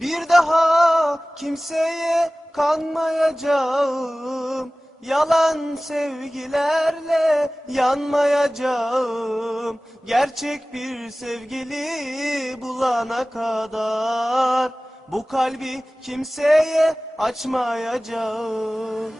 Bir daha kimseye kanmayacağım Yalan sevgilerle yanmayacağım Gerçek bir sevgili bulana kadar Bu kalbi kimseye açmayacağım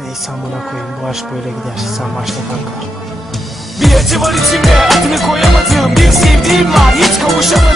Neyse amına koyayım bu aşk böyle gider. Sen başla kanka. Bir acı var içimde adını koyamadım Bir sevdiğim var hiç kavuşamadım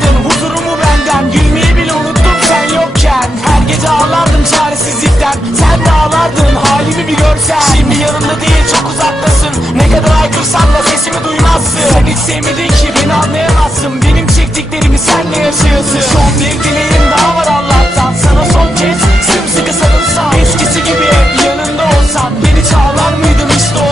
Çaldın huzurumu benden. Gülmeyi bile unuttum sen yokken. Her gece ağlardım çaresizlikten. Sen de ağlardın halimi bir görsen. Şimdi yanımda değil çok uzaktasın. Ne kadar haykırsam da sesimi duymazsın. Sen hiç sevmedin ki beni anlayamazsın. Benim çektiklerimi senle yaşayasın Son bir dileğim daha var Allah'tan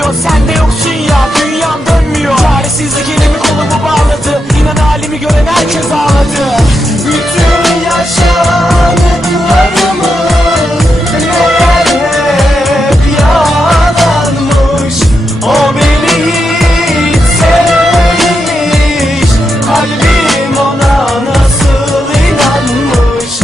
görmüyor Sen de yoksun ya dünyam dönmüyor. Çaresizlik elimi kolumu bağladı. İnan halimi gören herkes ağladı. Bütün yaşadıklarımı Meğer hep O beni sevmiş Kalbim ona nasıl inanmış?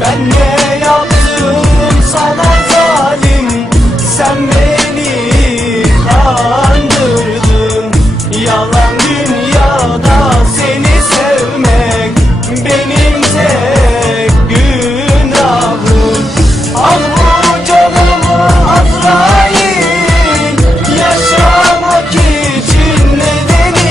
Ben ne yaptım sana zalim? Sen